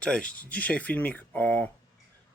Cześć, dzisiaj filmik o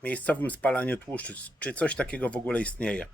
miejscowym spalaniu tłuszczu. Czy coś takiego w ogóle istnieje?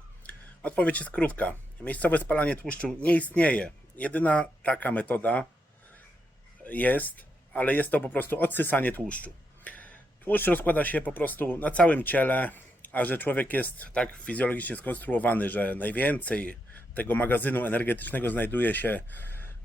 Odpowiedź jest krótka. Miejscowe spalanie tłuszczu nie istnieje. Jedyna taka metoda jest, ale jest to po prostu odsysanie tłuszczu. Tłuszcz rozkłada się po prostu na całym ciele, a że człowiek jest tak fizjologicznie skonstruowany, że najwięcej tego magazynu energetycznego znajduje się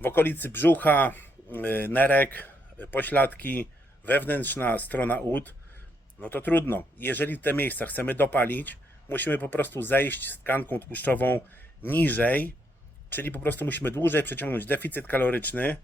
w okolicy brzucha, y, nerek, y, pośladki, wewnętrzna strona ud, no to trudno. Jeżeli te miejsca chcemy dopalić, musimy po prostu zejść z tkanką tłuszczową niżej, czyli po prostu musimy dłużej przeciągnąć deficyt kaloryczny,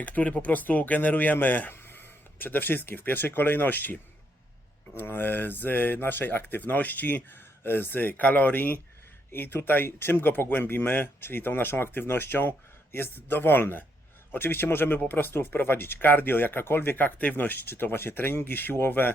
y, który po prostu generujemy przede wszystkim w pierwszej kolejności e, z naszej aktywności, e, z kalorii i tutaj czym go pogłębimy, czyli tą naszą aktywnością, jest dowolne. Oczywiście możemy po prostu wprowadzić cardio, jakakolwiek aktywność, czy to właśnie treningi siłowe.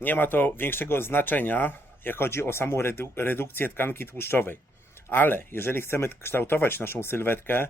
Nie ma to większego znaczenia, jak chodzi o samą redu- redukcję tkanki tłuszczowej. Ale jeżeli chcemy kształtować naszą sylwetkę,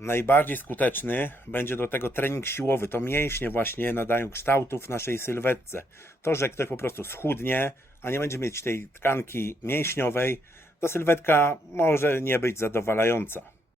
najbardziej skuteczny będzie do tego trening siłowy. To mięśnie właśnie nadają kształtów naszej sylwetce. To, że ktoś po prostu schudnie, a nie będzie mieć tej tkanki mięśniowej, to sylwetka może nie być zadowalająca.